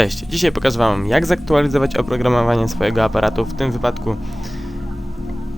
Cześć, dzisiaj pokażę Wam jak zaktualizować oprogramowanie swojego aparatu, w tym wypadku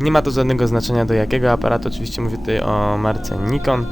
nie ma to żadnego znaczenia do jakiego aparatu, oczywiście mówię tutaj o marce Nikon.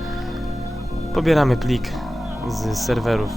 Pobieramy plik z serwerów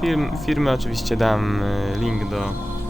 firm, firmy, oczywiście dam y, link do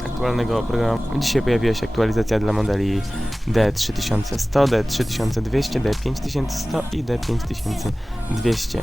aktualnego oprogramowania. Dzisiaj pojawiła się aktualizacja dla modeli D3100, D3200, D5100 i D5200. Y,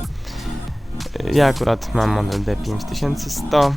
Ja akurat mam model D5100.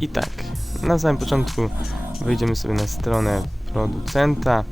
I tak, na samym początku wejdziemy sobie na stronę producenta.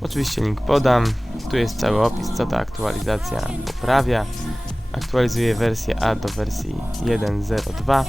Oczywiście link podam. Tu jest cały opis, co ta aktualizacja poprawia. Aktualizuje wersję A do wersji 1.02.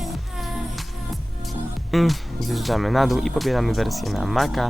I zjeżdżamy na dół i pobieramy wersję na Maca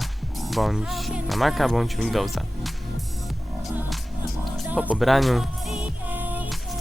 bądź na Maca bądź Windowsa. Po pobraniu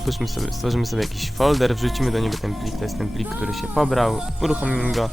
stwórzmy sobie, stworzymy sobie jakiś folder, wrzucimy do niego ten plik, to jest ten plik, który się pobrał, uruchomimy go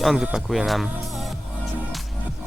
i on wypakuje nam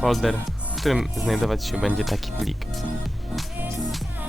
folder, w którym znajdować się będzie taki plik.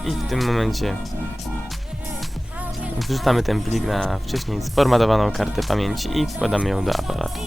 I w tym momencie wrzucamy ten plik na wcześniej sformatowaną kartę pamięci i wkładamy ją do aparatu.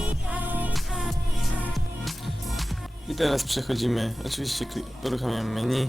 I teraz przechodzimy, oczywiście uruchamiamy menu,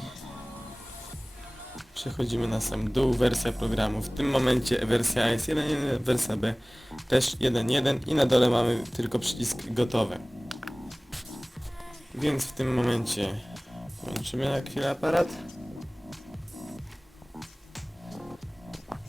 Przechodzimy na sam dół, wersja programu. W tym momencie wersja A jest 1.1, wersja B też 1.1 i na dole mamy tylko przycisk gotowe. Więc w tym momencie włączymy na chwilę aparat.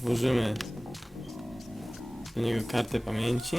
Włożymy do niego kartę pamięci.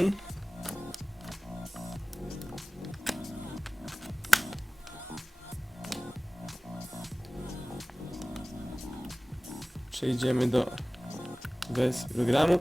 Przejdziemy do wersji programu.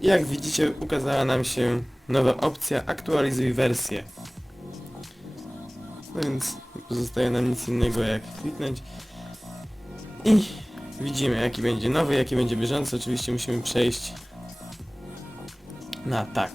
Jak widzicie ukazała nam się nowa opcja aktualizuj wersję. No więc pozostaje nam nic innego jak kliknąć i widzimy jaki będzie nowy, jaki będzie bieżący. Oczywiście musimy przejść na tak.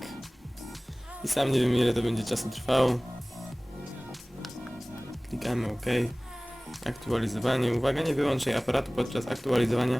I sam nie wiem ile to będzie czasu trwało. Klikamy OK. Aktualizowanie. Uwaga, nie wyłączaj aparatu podczas aktualizowania.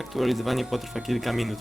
Aktualizowanie potrwa kilka minut.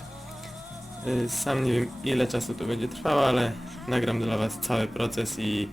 Y, Sam nie wiem ile czasu to będzie trwało, ale nagram dla Was cały proces i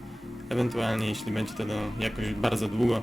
ewentualnie jeśli będzie to no, jakoś bardzo długo,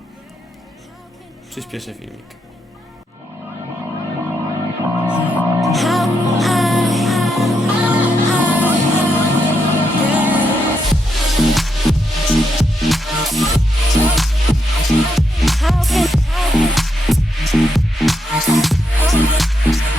przyspieszę filmik.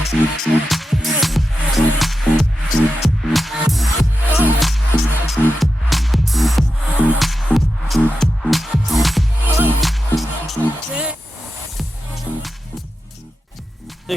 Jak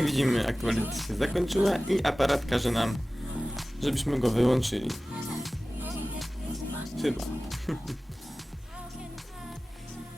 widzimy aktualizacja się zakończyła i aparat każe nam, żebyśmy go wyłączyli. Chyba.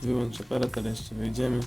Wyłącz aparat, ale jeszcze wyjdziemy.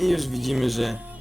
I już widzimy, że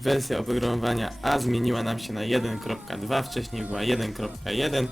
wersja oprogramowania A zmieniła nam się na 1.2, wcześniej była 1.1.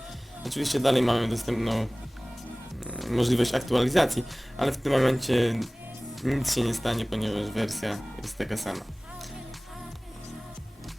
Oczywiście dalej mamy dostępną mm, możliwość aktualizacji, ale w tym momencie nic się nie stanie, ponieważ wersja jest taka sama.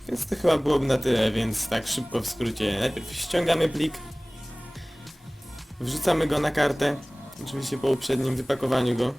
Więc to chyba byłoby na tyle, więc tak szybko w skrócie. Najpierw ściągamy plik, wrzucamy go na kartę, oczywiście po uprzednim wypakowaniu go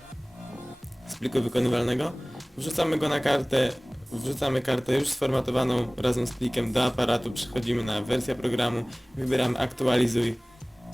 z pliku wykonywalnego. Wrzucamy go na kartę, wrzucamy kartę już sformatowaną razem z plikiem do aparatu, przechodzimy na wersję programu, wybieramy aktualizuj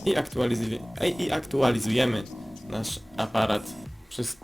i, aktualizuj, i aktualizujemy nasz aparat przez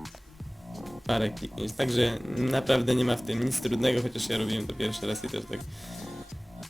parę kliknięć. Także naprawdę nie ma w tym nic trudnego, chociaż ja robiłem to pierwszy raz i też tak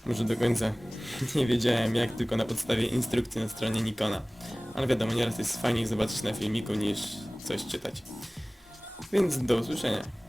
może do końca nie wiedziałem jak, tylko na podstawie instrukcji na stronie Nikona. Ale wiadomo, nieraz jest fajniej zobaczyć na filmiku niż coś czytać. Więc do usłyszenia.